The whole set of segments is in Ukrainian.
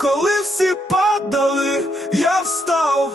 Коли всі падали, я встав.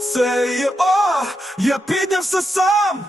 Це є о, я піднявся сам.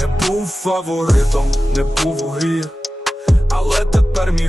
Не був фаворитом, не був у грі, але ти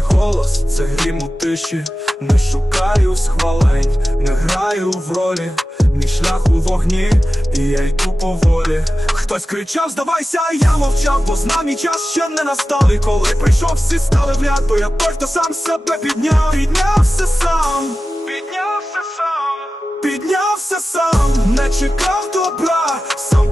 голос це грім у тиші. Не шукаю схвалень, не граю в ролі, мій шлях у вогні, і я йду поволі. Хтось кричав, здавайся, а я мовчав, бо знав мій час ще не настав. І коли прийшов, всі стали в ряд, бо я той, хто сам себе підняв, піднявся сам, піднявся сам, піднявся сам, не чекав добра, сам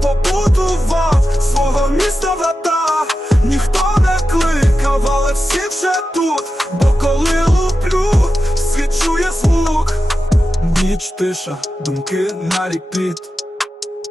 побудував свого міста врата. Ніхто не кликав, але всі вже Ніч тиша, думки на репіт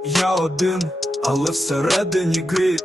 Я один, але всередині гріт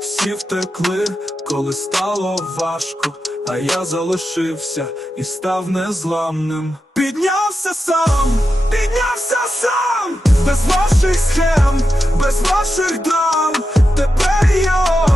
Всі втекли, коли стало важко, а я залишився і став незламним. Піднявся сам, піднявся сам, без ваших схем, без ваших драм. Тепер я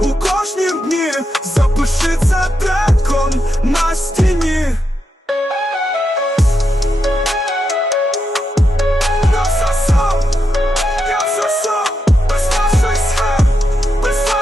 у кожній дні запиши це